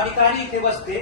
अधिकारी इथे बसते.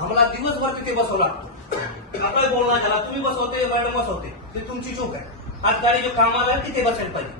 आम्हाला दिवसभर तिथे बसवला. आपलं बोलणं झाला. तुम्ही बसवते मॅडम बसवते. ते तुमची चूक आहे. अधिकारी जो कामाला आहे तिथे बसायला पाहिजे.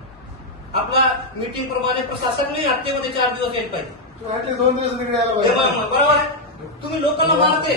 आपला मीटिंग प्रमाणे प्रशासक नाही हप्त्यामध्ये चार दिवस यायला पाहिजे. दोन दिवस हे बरोबर आहे? तुम्ही लोकांना मारते.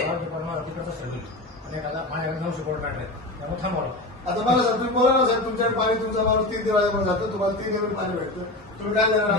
आता मला साहेब तुम्ही बोला ना साहेब तुमच्याकडे पाणी तुमचा माणूस तीन दिवसामध्ये जातं. तुम्हाला तीन एम पाणी भेटतं. तुम्ही काय देणार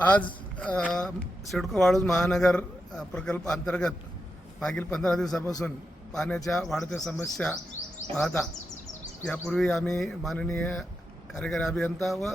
आज सिडको वाळूज महानगर प्रकल्प अंतर्गत मागील पंधरा दिवसापासून पाण्याच्या वाढत्या समस्या पाहता. यापूर्वी आम्ही माननीय कार्यकारी अभियंता व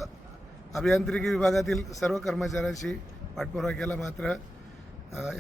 अभियांत्रिकी विभागातील सर्व कर्मचाऱ्यांशी पाठपुरावा केला. मात्र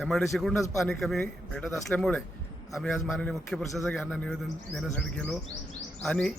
एम आय डी सीकडूनच पाणी कमी भेटत असल्यामुळे आम्ही आज माननीय मुख्य प्रशासक यांना निवेदन देण्यासाठी गेलो. आणि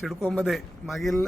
सिडकोमध्ये मागील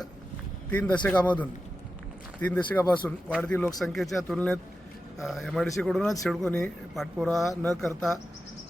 तीन दशकामधून तीन दशकापासून वाढती लोकसंख्येच्या तुलनेत एम आय डी सीकडूनच सिडकोनी पाठपुरावा न करता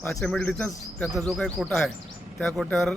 पाच एम एल डीचाच त्यांचा जो काही कोटा आहे त्या कोट्यावर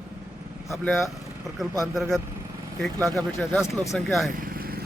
आपल्या प्रकल्पांतर्गत एक लाखापेक्षा जास्त लोकसंख्या आहे.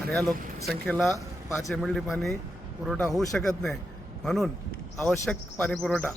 आणि या लोकसंख्येला पाच एम एल डी पाणी पुरवठा होऊ शकत नाही. म्हणून आवश्यक पाणी पुरवठा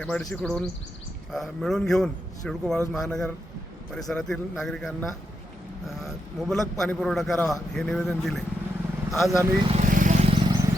एम आय डी सीकडून मिळून घेऊन सिडको वाळूज महानगर परिसरातील नागरिकांना मुबलक पाणीपुरवठा करावा हे निवेदन दिले. आज आम्ही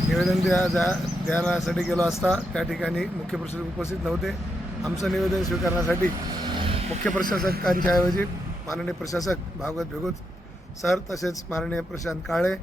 निवेदन द्या जा द्यायसाठी गेलो असता त्या ठिकाणी मुख्य प्रशासक उपस्थित नव्हते. आमचं निवेदन स्वीकारण्यासाठी मुख्य प्रशासकांच्या ऐवजी माननीय प्रशासक भागवत भेगूत सर तसेच माननीय प्रशांत काळे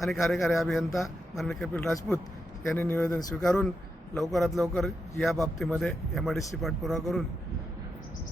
आणि कार्यकारी अभियंता माननीय कपिल राजपूत यांनी निवेदन स्वीकारून लवकरात लवकर या बाबतीमध्ये एम आय डी सी पाठपुरावा करून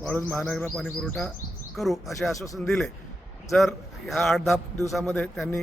वाळूज महानगरा पाणीपुरवठा करू असे आश्वासन दिले. जर ह्या आठ दहा दिवसामध्ये त्यांनी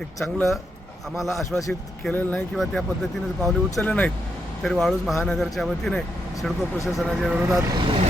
एक चांगलं आम्हाला आश्वासित केलेलं नाही किंवा त्या पद्धतीने पावले उचलले नाहीत तरी वाळूज महानगरच्या वतीने सिडको प्रशासनाच्या विरोधात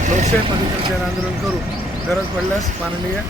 लोकशाही पद्धतीचे आंदोलन करू गरज पडल्यास माननीय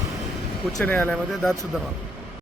उच्च न्यायालयामध्ये दादसुद्धा मागू.